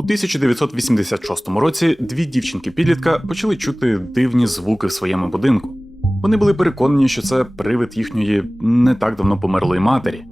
У 1986 році дві дівчинки-підлітка почали чути дивні звуки в своєму будинку. Вони були переконані, що це привид їхньої не так давно померлої матері.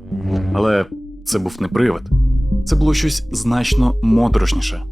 Але це був не привид. Це було щось значно моторошніше.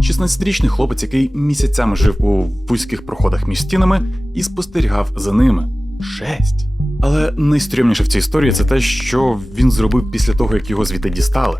16-річний хлопець, який місяцями жив у вузьких проходах між стінами і спостерігав за ними. Шесть. Але найстрімніше в цій історії це те, що він зробив після того, як його звідти дістали.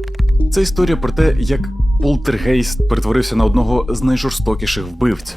Це історія про те, як полтергейст перетворився на одного з найжорстокіших вбивць.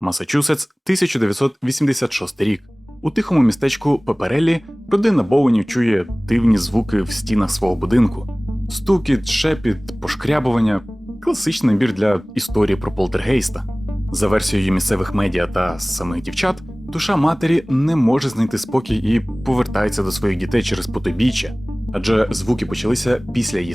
Масачусетс, 1986 рік. У тихому містечку Пеперелі родина Боуенів чує дивні звуки в стінах свого будинку. Стукіт, шепіт, пошкрябування класичний набір для історії про полтергейста. За версією місцевих медіа та самих дівчат, душа матері не може знайти спокій і повертається до своїх дітей через потойбіччя. Адже звуки почалися після її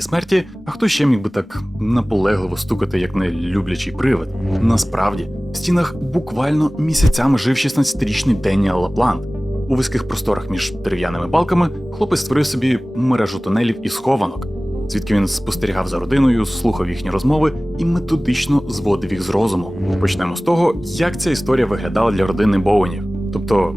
смерті, а хто ще міг би так наполегливо стукати, як не люблячий привид? Насправді, в стінах буквально місяцями жив 16-річний Деніел Лапланд. У вузьких просторах між дерев'яними балками хлопець створив собі мережу тунелів і схованок, звідки він спостерігав за родиною, слухав їхні розмови і методично зводив їх з розуму. Почнемо з того, як ця історія виглядала для родини Боуенів, тобто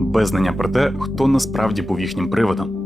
без знання про те, хто насправді був їхнім приводом.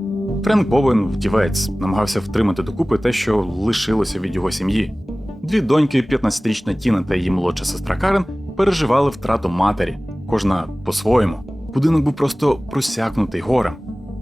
Френк Боуен, вдівець, намагався втримати докупи те, що лишилося від його сім'ї. Дві доньки, 15-річна Тіна та її молодша сестра Карен, переживали втрату матері, кожна по-своєму. Будинок був просто просякнутий горем,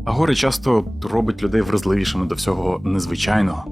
а горе часто робить людей вразливішими до всього незвичайного.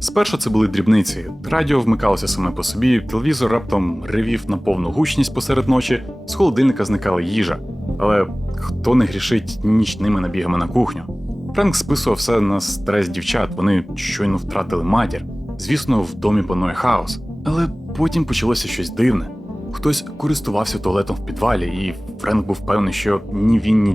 Спершу це були дрібниці, радіо вмикалося саме по собі, телевізор раптом ревів на повну гучність посеред ночі, з холодильника зникала їжа. Але хто не грішить нічними набігами на кухню? Френк списував все на стрес дівчат, вони щойно втратили матір. Звісно, в домі панує хаос. Але потім почалося щось дивне. Хтось користувався туалетом в підвалі, і Френк був певний, що ні він, ні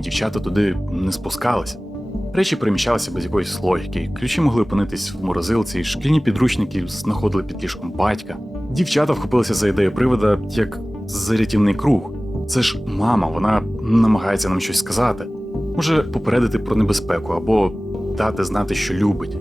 дівчата туди не спускались. Речі переміщалися без якоїсь логіки, ключі могли опинитись в морозилці, шкільні підручники знаходили під ліжком батька. Дівчата вхопилися за ідею привода як за рятівний круг. Це ж мама, вона намагається нам щось сказати. Може попередити про небезпеку або дати знати, що любить.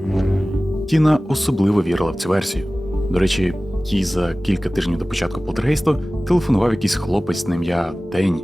Тіна особливо вірила в цю версію. До речі, їй за кілька тижнів до початку полтергейсту телефонував якийсь хлопець на ім'я Денні.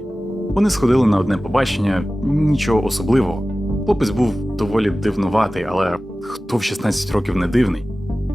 Вони сходили на одне побачення, нічого особливого. Хлопець був доволі дивнуватий, але хто в 16 років не дивний.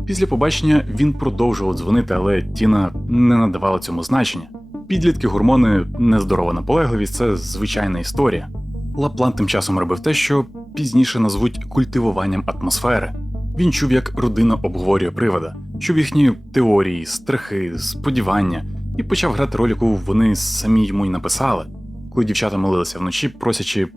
Після побачення він продовжував дзвонити, але Тіна не надавала цьому значення. Підлітки, гормони, нездорова наполегливість це звичайна історія. Лаплан тим часом робив те, що пізніше назвуть культивуванням атмосфери. Він чув, як родина обговорює привода, чув їхні теорії, страхи, сподівання, і почав грати роль, яку вони самі йому й написали. Коли дівчата молилися вночі, просячи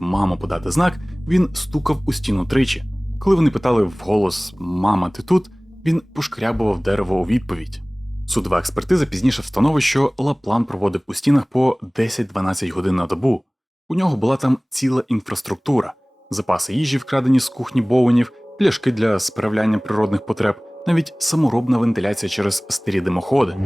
маму подати знак, він стукав у стіну тричі. Коли вони питали вголос Мама, ти тут? він пошкрябував дерево у відповідь. Судова експертиза пізніше встановить, що Лаплан проводив у стінах по 10-12 годин на добу. У нього була там ціла інфраструктура, запаси їжі, вкрадені з кухні Боуенів, пляшки для справляння природних потреб, навіть саморобна вентиляція через старі димоходи.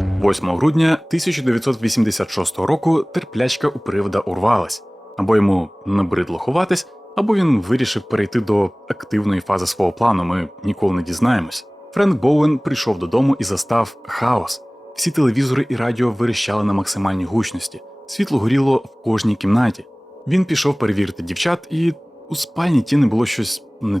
8 грудня 1986 року терплячка у привода урвалась, або йому набридло ховатись, або він вирішив перейти до активної фази свого плану. Ми ніколи не дізнаємось. Френк Боуен прийшов додому і застав хаос. Всі телевізори і радіо вирішали на максимальній гучності. Світло горіло в кожній кімнаті. Він пішов перевірити дівчат, і у спальні Тіни було щось не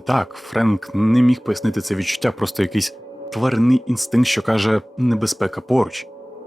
так. Френк не міг пояснити це відчуття, просто якийсь тваринний інстинкт, що каже небезпека поруч.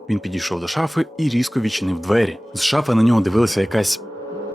Він підійшов до шафи і різко відчинив двері. З шафи на нього дивилася якась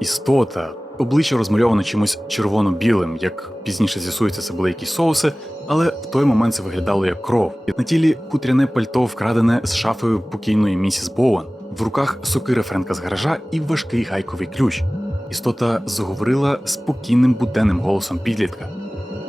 істота, обличчя розмальовано чимось червоно-білим, як пізніше з'ясується, це були якісь соуси, але в той момент це виглядало як кров. На тілі хутряне пальто вкрадене з шафою покійної місіс Боуен. В руках сокира Френка з гаража і важкий гайковий ключ. Істота заговорила спокійним буденним голосом підлітка.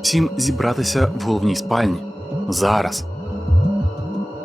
Всім зібратися в головній спальні. Зараз.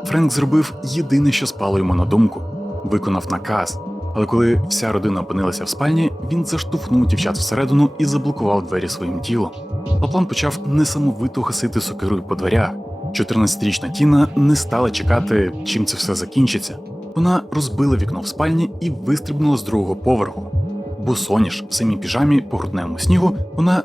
Френк зробив єдине, що спало йому на думку, виконав наказ. Але коли вся родина опинилася в спальні, він заштовхнув дівчат всередину і заблокував двері своїм тілом. Лаплан почав несамовито гасити сокирою по дверях. 14-річна Тіна не стала чекати, чим це все закінчиться. Вона розбила вікно в спальні і вистрибнула з другого поверху. Босоніж в самій піжамі по грудневому снігу вона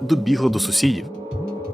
добігла до сусідів.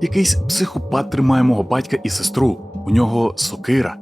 Якийсь психопат тримає мого батька і сестру. У нього сокира.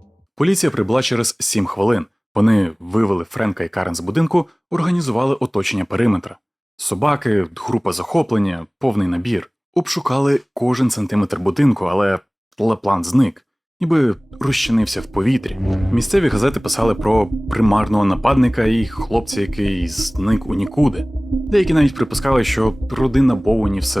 Поліція прибула через 7 хвилин. Вони вивели Френка і Карен з будинку, організували оточення периметра. Собаки, група захоплення, повний набір. Обшукали кожен сантиметр будинку, але Леплан зник, ніби розчинився в повітрі. Місцеві газети писали про примарного нападника і хлопця, який зник у нікуди. Деякі навіть припускали, що родина Боуні все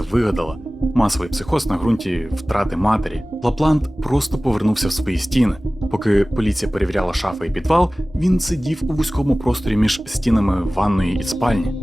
вигадала. Масовий психоз на ґрунті втрати матері. Лапланд просто повернувся в свої стіни. Поки поліція перевіряла шафи і підвал, він сидів у вузькому просторі між стінами ванної і спальні.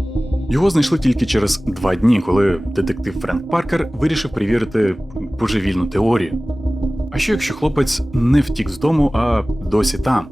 Його знайшли тільки через два дні, коли детектив Френк Паркер вирішив перевірити божевільну теорію. Що якщо хлопець не втік з дому, а досі там?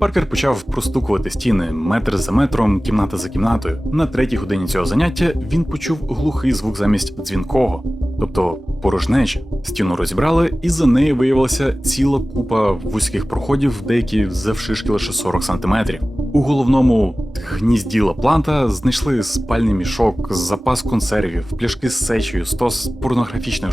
Паркер почав простукувати стіни метр за метром, кімната за кімнатою. На третій годині цього заняття він почув глухий звук замість дзвінкого, тобто порожнеча. Стіну розібрали, і за нею виявилася ціла купа вузьких проходів, деякі завшишки лише 40 сантиметрів. У головному гнізді Лапланта знайшли спальний мішок, запас консервів, пляшки з сечею, стос порнографічних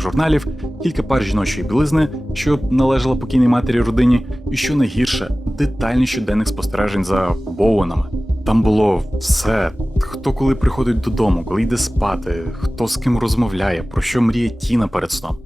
журналів, кілька пар жіночої білизни, що належала покійній матері родині, і що найгірше, детальний щоденних спостережень за Боуенами. Там було все: хто коли приходить додому, коли йде спати, хто з ким розмовляє, про що мріє Тіна перед сном.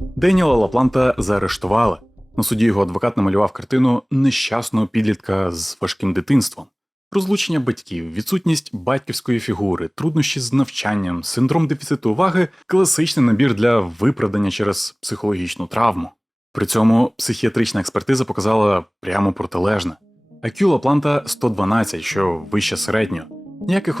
Деніела Лапланта заарештували. На суді його адвокат намалював картину нещасного підлітка з важким дитинством. Розлучення батьків, відсутність батьківської фігури, труднощі з навчанням, синдром дефіциту уваги класичний набір для виправдання через психологічну травму. При цьому психіатрична експертиза показала прямо протилежне. IQ Лапланта 112, що вище середнього. Ніяких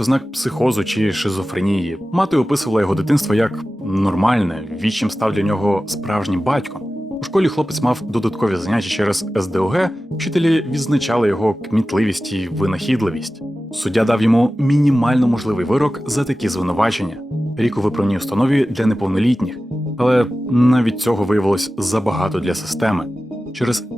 ознак психозу чи шизофренії. Мати описувала його дитинство як нормальне, відчим став для нього справжнім батьком. Школі хлопець мав додаткові заняття через СДОГ, вчителі відзначали його кмітливість і винахідливість. Суддя дав йому мінімально можливий вирок за такі звинувачення, рік у виправній установі для неповнолітніх, але навіть цього виявилось забагато для системи. Через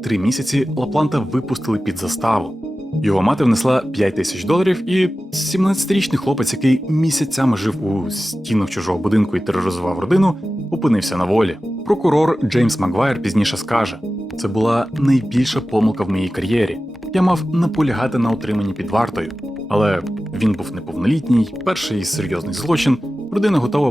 три місяці Лапланта випустили під заставу. Його мати внесла 5 тисяч доларів, і 17-річний хлопець, який місяцями жив у стінах чужого будинку і тероризував родину, опинився на волі. Прокурор Джеймс Макгвайр пізніше скаже: це була найбільша помилка в моїй кар'єрі. Я мав наполягати на утриманні під вартою, але він був неповнолітній, перший серйозний злочин. Родина готова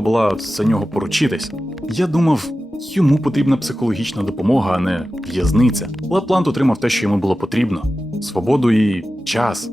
була за нього поручитись. Я думав, йому потрібна психологічна допомога, а не в'язниця. Лаплант отримав те, що йому було потрібно: свободу і час.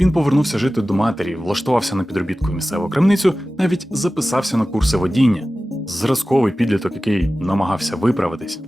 Він повернувся жити до матері, влаштувався на підробітку в місцеву крамницю, навіть записався на курси водіння. Зразковий підліток, який намагався виправитись.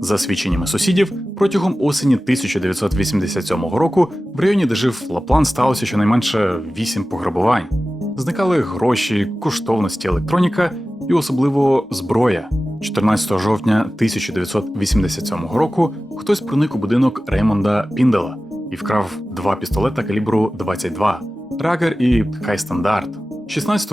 За свідченнями сусідів, протягом осені 1987 року в районі, де жив Лаплан, сталося щонайменше вісім пограбувань. Зникали гроші, коштовності, електроніка і особливо зброя. 14 жовтня 1987 року хтось проник у будинок Реймонда Піндела і вкрав два пістолета калібру 22 Рагер і Хай Стандарт. 16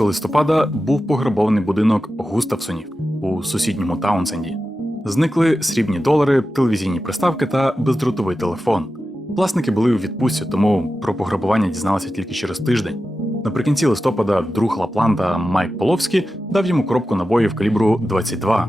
листопада був пограбований будинок Густавсонів у сусідньому Таунсенді. Зникли срібні долари, телевізійні приставки та бездротовий телефон. Власники були у відпустці, тому про пограбування дізналися тільки через тиждень. Наприкінці листопада друг Лапланда Майк Половський дав йому коробку набоїв калібру 22.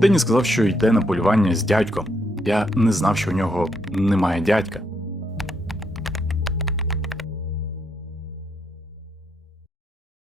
Денні сказав, що йде на полювання з дядьком. Я не знав, що у нього немає дядька.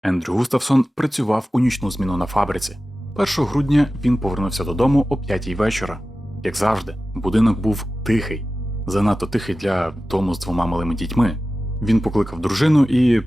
Ендрю Густавсон працював у нічну зміну на фабриці. 1 грудня він повернувся додому о 5 вечора. Як завжди, будинок був тихий, занадто тихий для дому з двома малими дітьми. Він покликав дружину і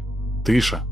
тиша.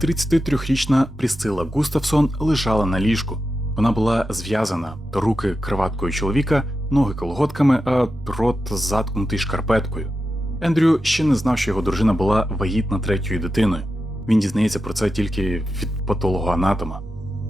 33-річна Прісцила Густавсон лежала на ліжку. Вона була зв'язана, руки криваткою чоловіка, ноги колготками, а рот заткнутий шкарпеткою. Ендрю ще не знав, що його дружина була вагітна третьою дитиною. Він дізнається про це тільки від патологоанатома.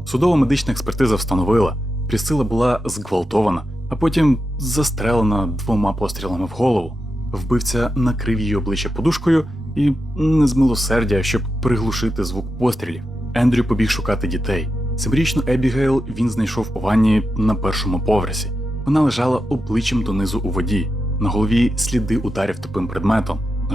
Судова медична експертиза встановила, Прісцила була зґвалтована, а потім застрелена двома пострілами в голову. Вбивця накрив її обличчя подушкою і не з милосердя, щоб приглушити звук пострілів. Ендрю побіг шукати дітей. Семирічну Ебігейл він знайшов у ванні на першому поверсі. Вона лежала обличчям донизу у воді, на голові сліди ударів тупим предметом, на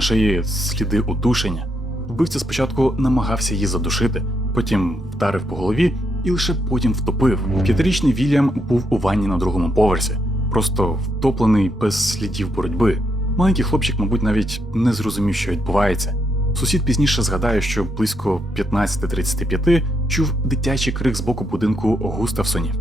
шиї сліди удушення. Вбивця спочатку намагався її задушити, потім вдарив по голові і лише потім втопив. П'ятирічний Вільям був у ванні на другому поверсі, просто втоплений без слідів боротьби. Маленький хлопчик, мабуть, навіть не зрозумів, що відбувається. Сусід пізніше згадає, що близько 15.35 чув дитячий крик з боку будинку Густавсонів.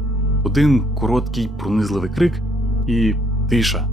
Один короткий пронизливий крик і тиша.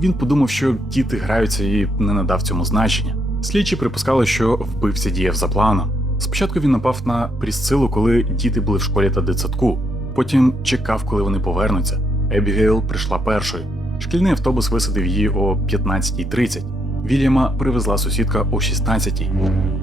Він подумав, що діти граються і не надав цьому значення. Слідчі припускали, що вбивця діяв за планом. Спочатку він напав на Прісцилу, коли діти були в школі та дитсадку. Потім чекав, коли вони повернуться. Ебігейл прийшла першою. Шкільний автобус висадив її о 15.30. Вільяма привезла сусідка о 16-й.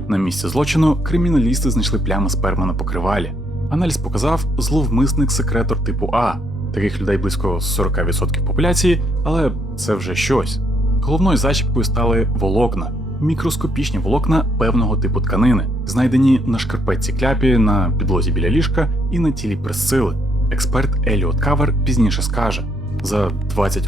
На місці злочину криміналісти знайшли плями сперми на покривалі. Аналіз показав зловмисник секретор типу А. Таких людей близько 40% популяції, але це вже щось. Головною зачіпкою стали волокна, мікроскопічні волокна певного типу тканини, знайдені на шкарпетці кляпі, на підлозі біля ліжка і на тілі пресцили. Експерт Еліот Кавер пізніше скаже: за 20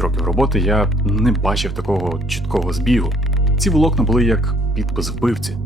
років роботи я не бачив такого чіткого збігу. Ці волокна були як підпис вбивці.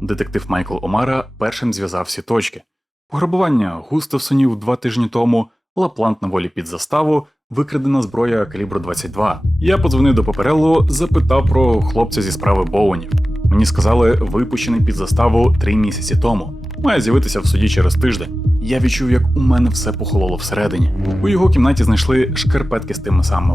Детектив Майкл Омара першим зв'язав всі точки. Пограбування Густавсонів два тижні тому, Лаплант на волі під заставу, викрадена зброя калібру 22. Я подзвонив до Поперелло, запитав про хлопця зі справи Боунів. Мені сказали, випущений під заставу три місяці тому. Має з'явитися в суді через тиждень. Я відчув, як у мене все похололо всередині. У його кімнаті знайшли шкарпетки з тими самими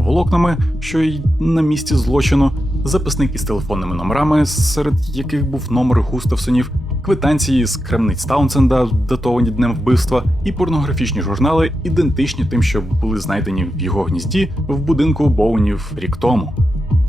волокнами, що й на місці злочину, записник із телефонними номерами, серед яких був номер Густавсонів, квитанції з крамниць Таунсенда, датовані днем вбивства, і порнографічні журнали, ідентичні тим, що були знайдені в його гнізді в будинку Боунів рік тому.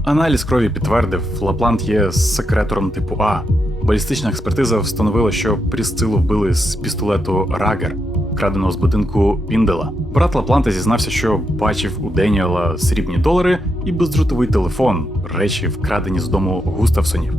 Аналіз крові підтвердив, Лаплант є секретором типу А. Балістична експертиза встановила, що Прісцилу вбили з пістолету Рагер, вкраденого з будинку Піндела. Брат Лапланта зізнався, що бачив у Деніела срібні долари і бездротовий телефон, речі, вкрадені з дому Густавсонів.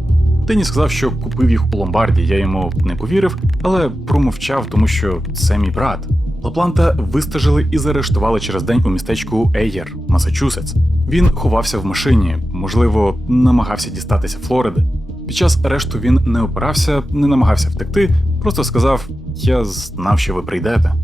Дені сказав, що купив їх у ломбарді. Я йому не повірив, але промовчав, тому що це мій брат. Лапланта вистежили і заарештували через день у містечку Ейєр, Масачусетс. Він ховався в машині, можливо, намагався дістатися Флориди. Під час арешту він не опирався, не намагався втекти, просто сказав: Я знав, що ви прийдете.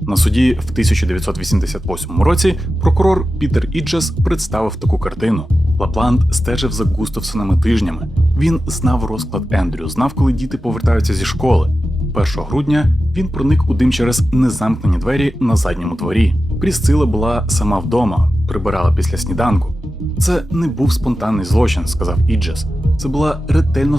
На суді в 1988 році прокурор Пітер Іджес представив таку картину. Лапланд стежив за Густавсонами тижнями. Він знав розклад Ендрю, знав, коли діти повертаються зі школи. 1 грудня він проник у дим через незамкнені двері на задньому дворі. Прісцила була сама вдома, прибирала після сніданку. Це не був спонтанний злочин, сказав Іджес. Це була ретельно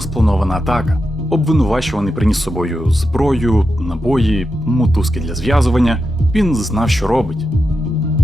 спланована атака. Обвинувачуваний приніс з собою зброю, набої, мотузки для зв'язування. Він знав, що робить.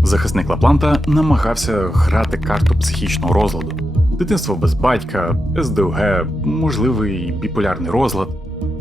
Захисник Лапланта намагався грати карту психічного розладу. Дитинство без батька, СДУГ, можливий біполярний розлад.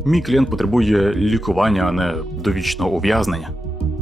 Мій клієнт потребує лікування, а не довічного ув'язнення.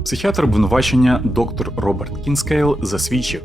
Психіатр обвинувачення доктор Роберт Кінскейл засвідчив,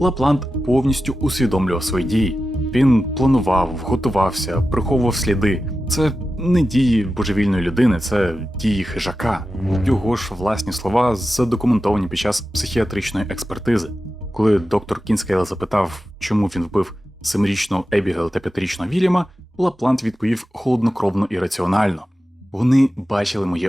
Лаплант повністю усвідомлював свої дії. Він планував, готувався, приховував сліди. Це не дії божевільної людини, це дії хижака. Його ж власні слова задокументовані під час психіатричної експертизи. Коли доктор Кінскейл запитав, чому він вбив семирічну Ебігел та п'ятирічного Вільяма, Лаплант відповів холоднокровно і раціонально. Вони бачили моє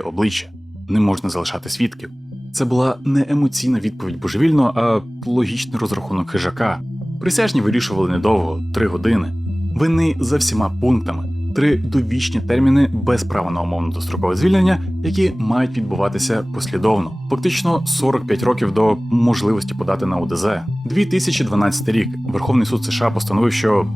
обличчя, не можна залишати свідків. Це була не емоційна відповідь божевільно, а логічний розрахунок хижака. Присяжні вирішували недовго три години. Винний за всіма пунктами, три довічні терміни без права на умовно дострокове звільнення, які мають відбуватися послідовно. Фактично 45 років до можливості подати на УДЗ. 2012 рік Верховний суд США постановив, що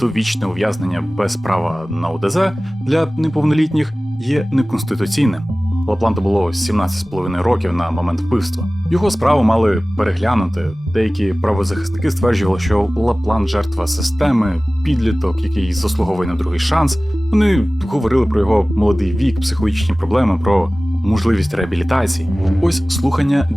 довічне ув'язнення без права на УДЗ для неповнолітніх є неконституційним. Лапланту було 17,5 років на момент вбивства. Його справу мали переглянути. Деякі правозахисники стверджували, що Лаплан жертва системи, підліток, який заслуговує на другий шанс. Вони говорили про його молодий вік, психологічні проблеми, про можливість реабілітації. Ось слухання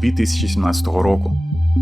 2017 року.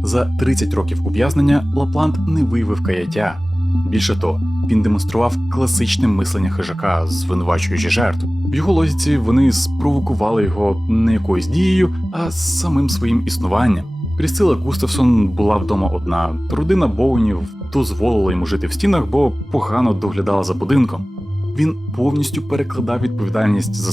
За 30 років ув'язнення Лапланд не виявив каяття. Більше того, він демонстрував класичне мислення хижака, звинувачуючи жертву. В його логіці вони спровокували його не якоюсь дією, а самим своїм існуванням. Крістила Густавсон була вдома одна. Родина Боунів дозволила йому жити в стінах, бо погано доглядала за будинком. Він повністю перекладав відповідальність за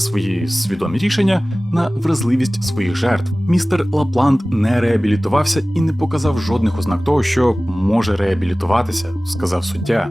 свої свідомі рішення на вразливість своїх жертв. Містер Лапланд не реабілітувався і не показав жодних ознак того, що може реабілітуватися, сказав суддя.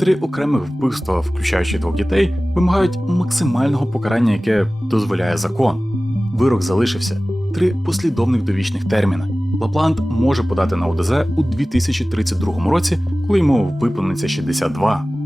Три окремих вбивства, включаючи двох дітей, вимагають максимального покарання, яке дозволяє закон. Вирок залишився три послідовних довічних терміни. Лапланд може подати на ОДЗ у 2032 році, коли йому виповниться 62.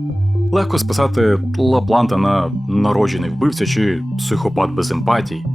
Легко списати Лапланта на народжений вбивця чи психопат без емпатії,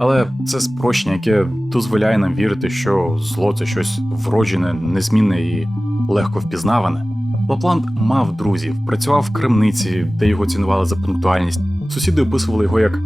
але це спрощення, яке дозволяє нам вірити, що зло це щось вроджене, незмінне і легко впізнаване. Лапланд мав друзів, працював в крамниці, де його цінували за пунктуальність. Сусіди описували його як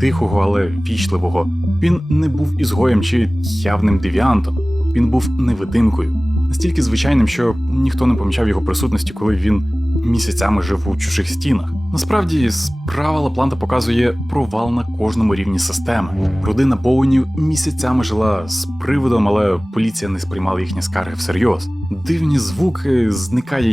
тихого, але вічливого. Він не був ізгоєм чи явним девіантом. Він був невидимкою, настільки звичайним, що ніхто не помічав його присутності, коли він місяцями жив у чужих стінах. Насправді, справа Лапланта показує провал на кожному рівні системи. Родина Боунів місяцями жила з приводом, але поліція не сприймала їхні скарги всерйоз. Дивні звуки, зникає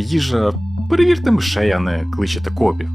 їжа. Перевірте мишей, а не кличете копів.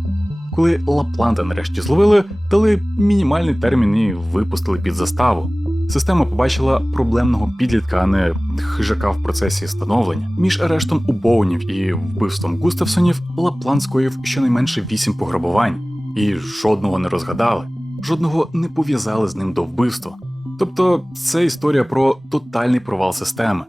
Коли Лапланта нарешті зловили, дали мінімальний термін і випустили під заставу. Система побачила проблемного підлітка, а не хижака в процесі становлення. Між арештом у Боунів і вбивством Густавсонів Лаплан скоїв щонайменше вісім пограбувань, і жодного не розгадали, жодного не пов'язали з ним до вбивства. Тобто це історія про тотальний провал системи.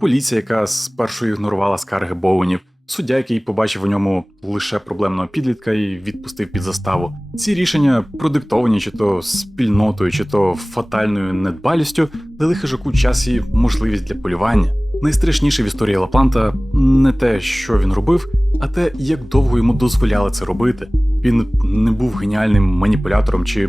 Поліція, яка спершу ігнорувала скарги Боунів, суддя, який побачив у ньому лише проблемного підлітка і відпустив під заставу. Ці рішення, продиктовані чи то спільнотою, чи то фатальною недбалістю, дали хижаку час і можливість для полювання. Найстрашніше в історії Лапланта не те, що він робив, а те, як довго йому дозволяли це робити. Він не був геніальним маніпулятором чи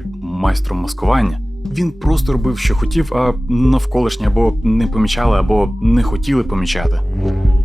майстром маскування. Він просто робив, що хотів, а навколишні або не помічали, або не хотіли помічати.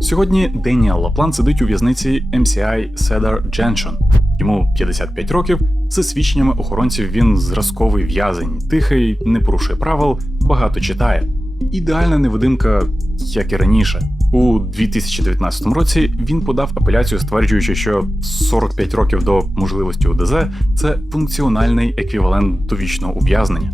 Сьогодні Деніел Лаплан сидить у в'язниці MCI Cedar Junction. Йому 55 років. За свідченнями охоронців він зразковий в'язень, тихий, не порушує правил, багато читає. Ідеальна невидимка, як і раніше. У 2019 році він подав апеляцію, стверджуючи, що 45 років до можливості ОДЗ це функціональний еквівалент довічного ув'язнення.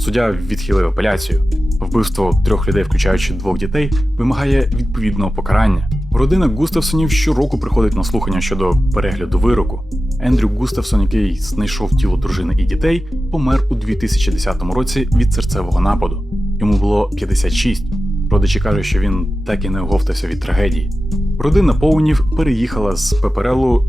Суддя відхилив апеляцію. Вбивство трьох людей, включаючи двох дітей, вимагає відповідного покарання. Родина Густавсонів щороку приходить на слухання щодо перегляду вироку. Ендрю Густавсон, який знайшов тіло дружини і дітей, помер у 2010 році від серцевого нападу. Йому було 56. Родичі кажуть, що він так і не оговтався від трагедії. Родина Боунів переїхала з Пеперелу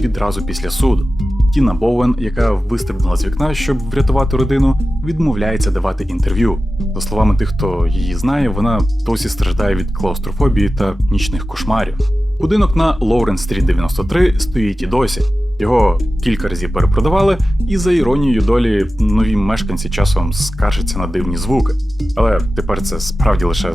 відразу після суду. Тіна Боуен, яка вистрибнула з вікна, щоб врятувати родину, відмовляється давати інтерв'ю. За словами тих, хто її знає, вона досі страждає від клаустрофобії та нічних кошмарів. Будинок на Лоурен Стріт 93 стоїть і досі. Його кілька разів перепродавали, і за іронією долі нові мешканці часом скаржаться на дивні звуки. Але тепер це справді лише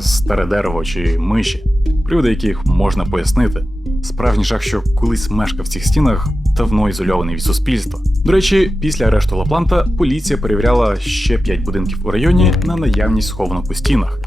старе дерево чи миші, приводи яких можна пояснити. Справжній жах, що колись мешкав в цих стінах, давно ізольований від суспільства. До речі, після арешту Лапланта поліція перевіряла ще 5 будинків у районі на наявність схованок у стінах.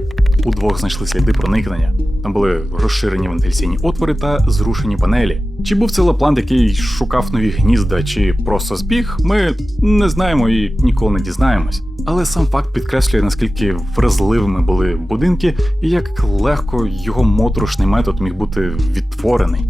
У двох знайшли сліди проникнення. Там були розширені вентиляційні отвори та зрушені панелі. Чи був це Лапланд, який шукав нові гнізда, чи просто збіг, ми не знаємо і ніколи не дізнаємось. Але сам факт підкреслює, наскільки вразливими були будинки і як легко його моторошний метод міг бути відтворений.